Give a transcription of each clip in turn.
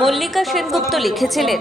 মল্লিকা সেনগুপ্ত লিখেছিলেন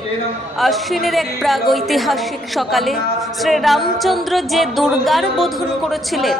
আশ্বিনের এক প্রাগৈতিহাসিক সকালে শ্রীরামচন্দ্র যে দুর্গার বোধন করেছিলেন,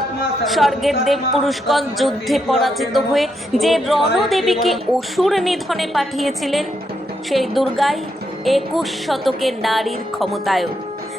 স্বর্গের দেব পুরুষগণ যুদ্ধে পরাজিত হয়ে যে রণদেবীকে অসুর নিধনে পাঠিয়েছিলেন, সেই দুর্গাই একুশ শতকের নারীর ক্ষমতায়ন।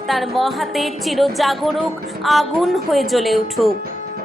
তার মহাতে চিরজাগরুক আগুন হয়ে জ্বলে উঠুক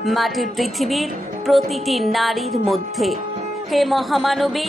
মাটির পৃথিবীর প্রতিটি নারীর মধ্যে। হে মহামানবী,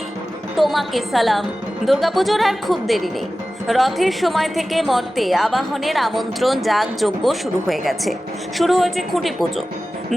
তোমাকে সালাম। দুর্গাপুজোর আর খুব দেরি নেই। রথের সময় থেকে মর্তে আবাহনের আমন্ত্রণ যাগ যজ্ঞ শুরু হয়ে গেছে। শুরু হয়েছে খুঁটি পুজো।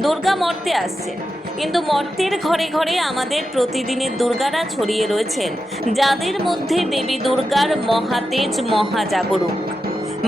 দুর্গা মর্তে আসছেন। কিন্তু মর্তের ঘরে ঘরে আমাদের প্রতিদিনের দুর্গারা ছড়িয়ে রয়েছেন। যাদের মধ্যে দেবী দুর্গার মহাতেজ মহাজাগরুক।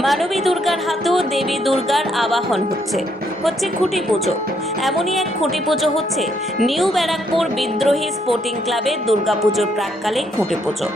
মানবী দুর্গার হাতেও দেবী দুর্গার আবাহন হচ্ছে। হচ্ছে খুঁটি পুজো। এমনই এক খুঁটি পুজো হচ্ছে নিউ ব্যারাকপুর বিদ্রোহী স্পোর্টিং ক্লাবের দুর্গাপুজোর প্রাককালে খুঁটি পুজো।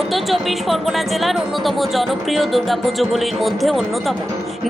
উত্তর চব্বিশ পরগনা জেলার অন্যতম জনপ্রিয় দুর্গাপুজোগুলির মধ্যে অন্যতম।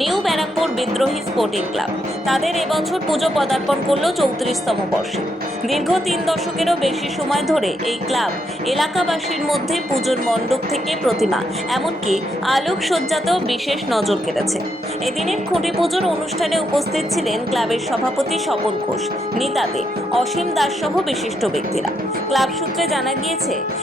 নিউ ব্যারাকপুর বিদ্রোহী স্পোর্টিং ক্লাব। তাদের এবছর পুজো পদার্পণ করল চৌত্রিশতম বর্ষে। দীর্ঘ তিন দশকেরও বেশি সময় ধরে এই ক্লাব এলাকাবাসীর মধ্যে পুজোর মণ্ডপ থেকে প্রতিমা, এমনকি আলোকসজ্জাতেও বিশেষ নজর কেড়েছে। এদিনের খুঁটি পুজোর অনুষ্ঠানে উপস্থিত ছিলেন ক্লাবের সভাপতি স্বপন ঘোষ নিতাতে অসীম দাস সহ বিশিষ্ট ব্যক্তিরা। ক্লাব সূত্রে জানা গিয়েছে,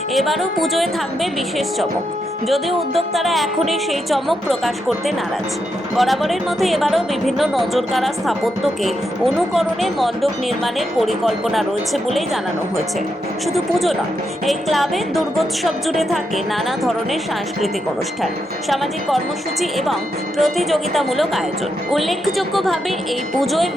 এবারও পুজোয় থাকবে বিশেষ চমক। যদিও উদ্যোক্তারা এখনই সেই চমক প্রকাশ করতে নারাজ। বরাবরের মতো এবারও বিভিন্ন নজরকাড়া স্থাপত্যকে অনুকরণে মণ্ডপ নির্মাণের পরিকল্পনা রয়েছে বলেই জানানো হয়েছে। শুধু পুজো নয়, এই ক্লাবের দুর্গোৎসব জুড়ে থাকে নানা ধরনের সাংস্কৃতিক অনুষ্ঠান, সামাজিক কর্মসূচি এবং প্রতিযোগিতামূলক আয়োজন। উল্লেখযোগ্যভাবে এই পুজোয়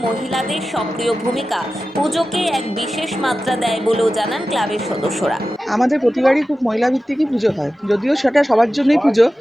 মহিলাদের সক্রিয় ভূমিকা পুজোকে এক বিশেষ মাত্রা দেয় বলেও জানান ক্লাবের সদস্যরা। আমাদের প্রতিবারই খুব মহিলাভিত্তিকই পুজো হয়। যদিও সেটা সবার জন্যই পুজো।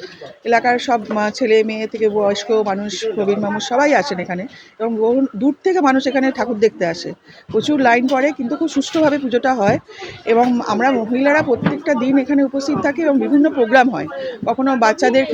এলাকার সব ছেলে, মেয়ে থেকে বয়স্ক মানুষ, প্রবীণ মানুষ সবাই আসেন এখানে এবং দূর থেকে মানুষ এখানে ঠাকুর দেখতে আসে। প্রচুর লাইন পড়ে কিন্তু খুব সুষ্ঠুভাবে পুজোটা হয় এবং আমরা মহিলারা প্রত্যেকটা দিন এখানে উপস্থিত থাকি এবং বিভিন্ন প্রোগ্রাম হয়। কখনো বাচ্চাদের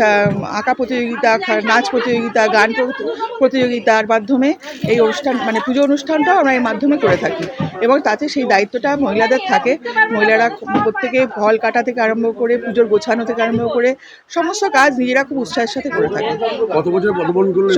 আঁকা প্রতিযোগিতা নাচ প্রতিযোগিতা, গান প্রতি- প্রতিযোগিতার মাধ্যমে এই অনুষ্ঠান মানে পুজো অনুষ্ঠানটাও আমরা এর মাধ্যমে করে থাকি এবং তাতে সেই দায়িত্বটা মহিলাদের থাকে। মহিলারা প্রত্যেকে ফল কাটা থেকে আরম্ভ করে পুজোর গোছানো থেকে আরম্ভ করে সমস্ত কাজ নিজেরা খুব উৎসাহের সাথে করে থাকে কত বছর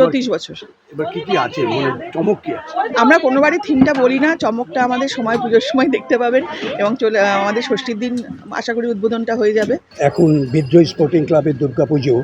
চৌত্রিশ বছর। এবার কি কি আছে? মানে চমক কি আছে? আমরা কোনোবারই থিমটা বলি না চমকটা আমাদের সময় পুজোর সময় দেখতে পাবেন এবং চলে আমাদের ষষ্ঠীর দিন আশা করি উদ্বোধনটা হয়ে যাবে। এখন বিদ্রোহী স্পোর্টিং ক্লাবের দুর্গাপুজো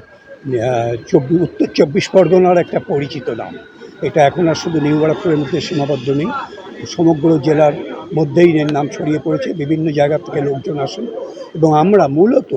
চব্বিশ উত্তর চব্বিশ পরগনার একটা পরিচিত নাম। এটা এখন আর শুধু নিউ ব্যারাকপুরের মধ্যে সীমাবদ্ধ নেই সমগ্র জেলার মধ্যেই এর নাম ছড়িয়ে পড়েছে, বিভিন্ন জায়গা থেকে লোকজন আসেন এবং আমরা মূলত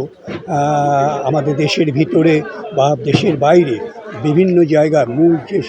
আমাদের দেশের ভিতরে বা দেশের বাইরে বিভিন্ন জায়গার মূল যে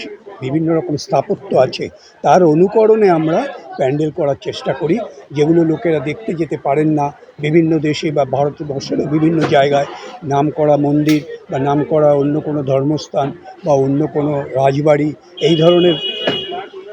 বিভিন্ন রকম স্থাপত্য আছে, তার অনুকরণে আমরা প্যান্ডেল করার চেষ্টা করি, যেগুলো লোকেরা দেখতে যেতে পারেন না। বিভিন্ন দেশে বা ভারতবর্ষেরও বিভিন্ন জায়গায় নাম করা মন্দির বা নাম করা অন্য কোনো ধর্মস্থান বা অন্য কোনো রাজবাড়ি, এই ধরনের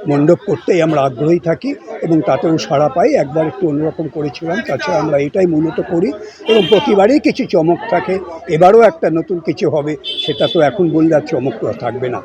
মণ্ডপ করতেই আমরা আগ্রহী থাকি এবং তাতেও সাড়া পাই। একবার একটু অন্যরকম করেছিলাম, তাছাড়া আমরা এটাই মূলত করি এবং প্রতিবারেই কিছু চমক থাকে। এবারও একটা নতুন কিছু হবে, সেটা তো এখন বললে আর চমকটা থাকবে না।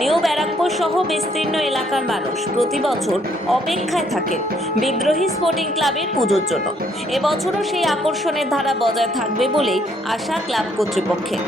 নিউ ব্যারাকপুর সহ বিস্তীর্ণ এলাকার মানুষ প্রতি বছর অপেক্ষায় থাকেন বিদ্রোহী স্পোর্টিং ক্লাবের পুজোর জন্য। এবছরও সেই আকর্ষণের ধারা বজায় থাকবে বলেই আশা ক্লাব কর্তৃপক্ষের।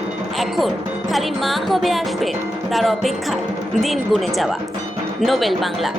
এখন খালি মা কবে আসবে তার অপেক্ষায় দিন গুনে যাওয়া। নোবেল বাংলা